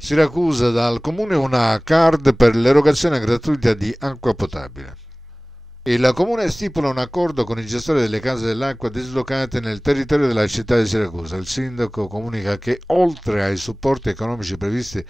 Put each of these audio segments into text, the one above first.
Siracusa dal comune una card per l'erogazione gratuita di acqua potabile. Il comune stipula un accordo con i gestori delle case dell'acqua dislocate nel territorio della città di Siracusa. Il sindaco comunica che oltre ai supporti economici previsti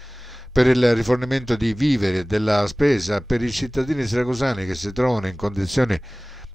per il rifornimento di viveri e della spesa per i cittadini siracusani che si trovano in condizioni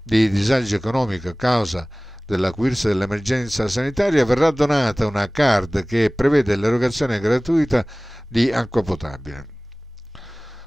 di disagio economico a causa dell'acuirsi dell'emergenza sanitaria verrà donata una card che prevede l'erogazione gratuita di acqua potabile.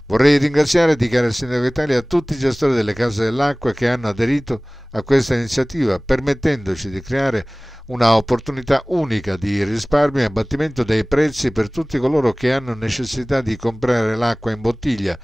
Vorrei ringraziare, dichiara il Sindaco Italia, tutti i gestori delle case dell'acqua che hanno aderito a questa iniziativa, permettendoci di creare una opportunità unica di risparmio e abbattimento dei prezzi per tutti coloro che hanno necessità di comprare l'acqua in bottiglia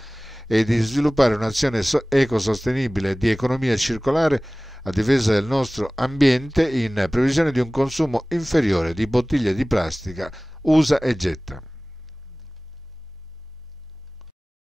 e di sviluppare un'azione ecosostenibile e di economia circolare a difesa del nostro ambiente in previsione di un consumo inferiore di bottiglie di plastica usa e getta.